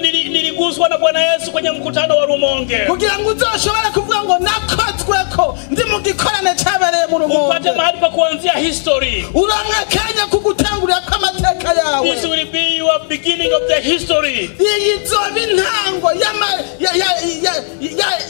nili- niliguswa na Bwana Yesu kwenye mkutano wa Rumonge. kugira ngo uzoshobore kuvuga ngo nakozweko ndi mu gikorane cyabereye mu Upate mahali pa kuanzia history. uronke kenya kugutangurira kw'amateka yawe This will be your beginning of the history. iyi intango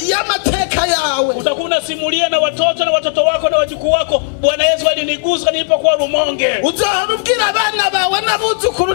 y'amateka yawe Utakuwa unasimulia na watoto na watoto wako na wajukuu wako, Bwana Yesu alinigusa nilipokuwa Rumonge. uzohora ubwira abana bawe n'abuzukuru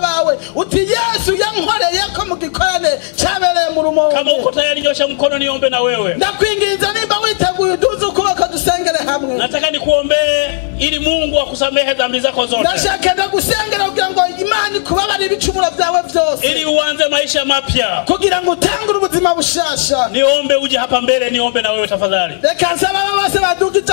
bawe uti yesu yankoreyeko mu gikorane cyabereye mu Kama uko tayari, nyosha mkono niombe na wewe. ndakwinginza nimba witeguye uduze ukuboko dusengere hamwe Nataka nikuombee ili Mungu akusamehe dhambi zako zote, ndashaka ndagusengera kugira ngo imana ikubabare ibicumuro byawe byose ili uanze maisha mapya. kugira ngo utangure ubuzima bushasha. Niombe uje hapa mbele, niombe na wewe tafadhali. reka nsaba aba bose badugije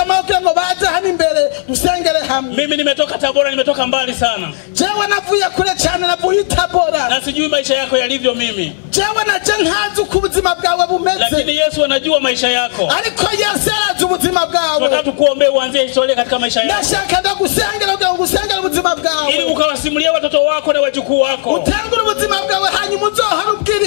amaboko kugira ngo baze hano imbere dusengere hamwe. Mimi nimetoka Tabora, nimetoka mbali sana, jewe navuye kure cyane navuye itabora na sijui maisha yako yalivyo mimi. Jewe naje ntazi uko ubuzima bwawe bumeze. Lakini yesu anajua maisha yako. Ariko yesu yarazi ubuzima bwawe tukuombee uanzie historia katika maisha yako. Ndashaka ndagusengera kugira ngo usengere ubuzima ili bwawe ukawasimulia watoto wako na wajukuu wako. Utangura ubuzima bwawe hanyuma uzohora ubwira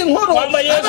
inkuru. Kwamba yesu,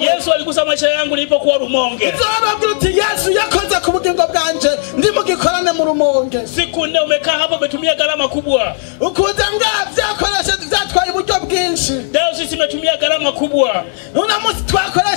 yesu aligusa maisha yangu nilipokuwa rumonge. Uzohora ubwira uti yesu yakoze ku bugingo bwanje ndimo gikorane mu rumonge. Siku nne umekaa hapo umetumia gharama kubwa. Ukuza nga vyakoresheje vyatwaye uburyo bwinshi. Leo sisi tumetumia gharama kubwa. Unamusi uburyo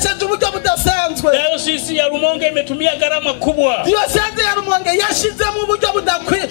budasanzwe dayosisi ya rumonge imetumia gharama kubwa. Diyoseze ya rumonge yashizemo uburyo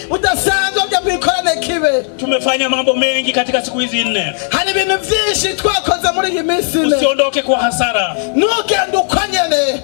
budasanzwe byo bwikorane kibe. Tumefanya mambo mengi katika siku hizi nne. Hari ibintu vyinshi twakoze muri iyi minsi ine usiondoke kwa hasara. Ntugende uko nyene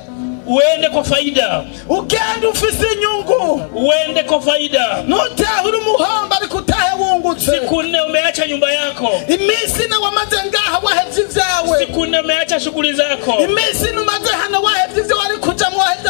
uende kwa faida. Ugende ufise nyungu uende kwa faida. Ntutahe uri umuhombo ariko utahe wungutse. Siku nne umeacha nyumba yako. Imisi na wamaze ngaha wahevye ivyawe. Siku nne umeacha shughuli zako. Imisi numaze umaze hano wahevye ivyo wari kuja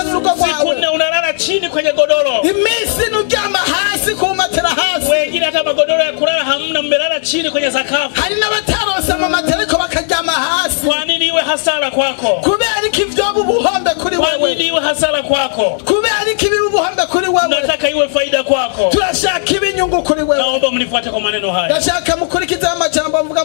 n'urugo siku rwawe nne unalala chini kwenye godoro. Imisi nuryama uryama hasi kumatera hasi hata magodoro ya kulala hamna mmelala chini kwenye sakafu. Hari n'abatarose mu matera ariko bakaryama hasi. Kwa nini iwe hasara kwako? Kubera iki ivyoba ubuhombe kuri kwa nini iwe hasara kwako? Kubera iki biba ubuhombe kuri wewe. Nataka iwe faida kwako. Turashaka ibinyungu kuri wewe. Naomba mnifuate kwa maneno haya. Ndashaka mukurikizeho amajambo mvuga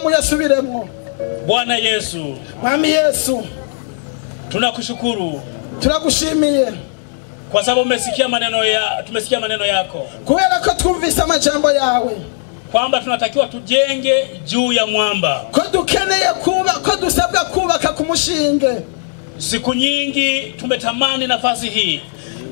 muyasubiremo. bwana yesu mwami yesu tunakushukuru. turagushimiye kwa sababu umesikia maneno ya tumesikia maneno yako. Kubera ko twumvise amajambo yawe. Kwamba tunatakiwa tujenge juu ya mwamba. Ko dukeneye kuba ko dusabwa kubaka ku mushinge siku nyingi tumetamani nafasi hii.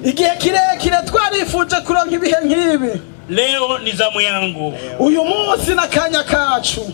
Igihe kirekire twarifuje kuronka ibihe nk'ibi leo ni zamu yangu. Uyu munsi na kanya kacu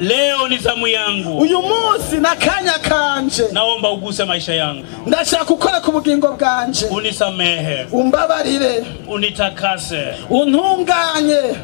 leo ni zamu yangu. Uyu munsi n'akanya kanje. Naomba uguse maisha yangu. Ndashaka ukore ku bugingo bwanje. Unisamehe. Umbabarire. Unitakase. Untunganye.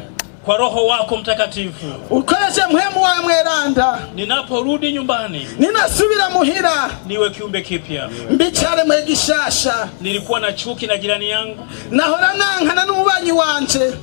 Kwa roho wako mtakatifu. Ukoreshe mhemu wa mweranda. Ninaporudi nyumbani. Ninasubira muhira. Niwe kiumbe kipya. Mbichare mwegishasha. nilikuwa na chuki na jirani yangu. Nahora nankana n'umubanyi wanje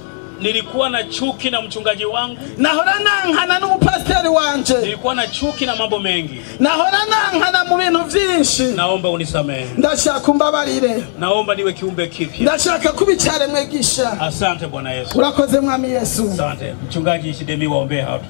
nilikuwa na chuki na mchungaji wangu. Nahora nankana n'umupasiteri wanje. Nilikuwa na chuki na mambo mengi. Nahora nankana mu bintu vyinshi naomba unisamehe. Ndashaka umbabarire naomba niwe kiumbe kipya. Ndashaka kubicare mwegisha. Asante bwana yesu. Urakoze mwami yesu. Asante. Mchungaji shidemi waombee hapa.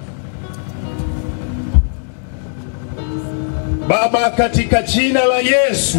Baba, katika jina la Yesu,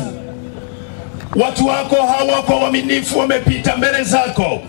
watu wako hawa kwa uaminifu wamepita mbele zako,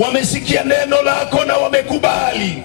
wamesikia neno lako na wamekubali.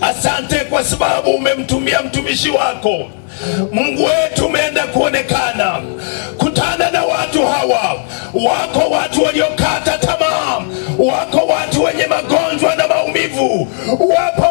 Asante kwa sababu umemtumia mtumishi wako. Mungu wetu umeenda kuonekana. Kutana na watu hawa, wako watu waliokata tamaa, wako watu wenye magonjwa na maumivu, wapo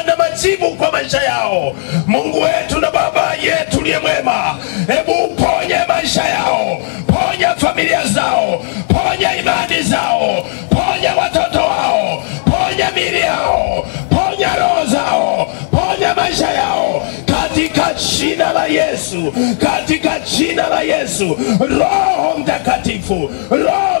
maisha yao. Mungu wetu na Baba yetu liye mwema, hebu ponye maisha yao, ponya familia zao, ponya imani zao, ponya watoto wao, ponya mili yao, ponya roho zao, ponya maisha yao katika jina la Yesu, katika jina la Yesu. Roho Mtakatifu, Roho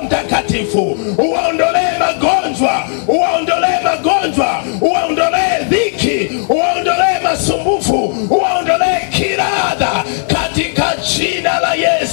Mtakatifu, uwaondolee magonjwa, uwaondolee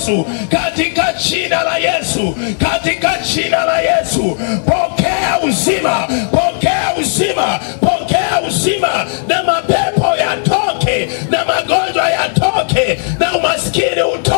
Yesu, katika jina la Yesu, katika jina la Yesu. Pokea uzima, pokea uzima, pokea uzima, na mapepo yatoke, na magonjwa yatoke, na umaskini utoke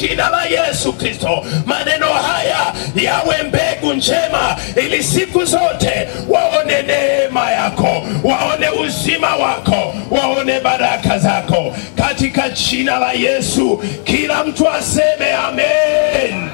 jina la Yesu Kristo. Maneno haya yawe mbegu njema, ili siku zote waone neema yako, waone uzima wako, waone baraka zako katika jina la Yesu. Kila mtu aseme amen.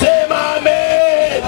Sema amen.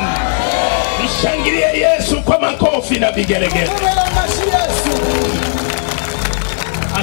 Nishangilie Yesu kwa makofi na vigelegele.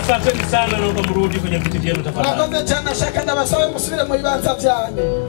Asanteni sana naomba mrudi kwenye viti vyenu tafadhali. Murakoze cyane nashaka ndabasabe musubire mu bibanza byanyu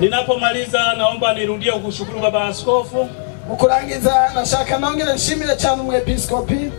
ninapomaliza naomba nirudie kukushukuru baba askofu. Mu kurangiza nashaka nongere nshimire cyane umwepiskopi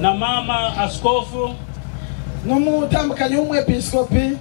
na mama askofu. N'umutambukanyi w'umwepiskopi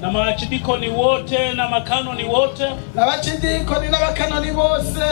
na maachidikoni wote na makanoni wote. N'abakidikoni n'abakanoni bose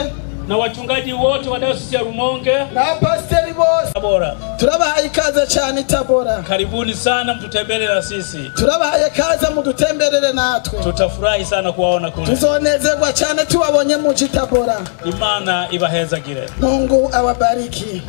na wachungaji wote wa dayosisi ya Rumonge na n'abapasiteri bose Tabora. turabahaye ikaze cyane Tabora, Karibuni sana, mtutembele na sisi, turabahaye kaza mudutemberere natwe tutafurahi sana kuwaona kule. tuzonezerwa cyane tuwabonye muji Tabora. Imana ibahezagire. mungu awabariki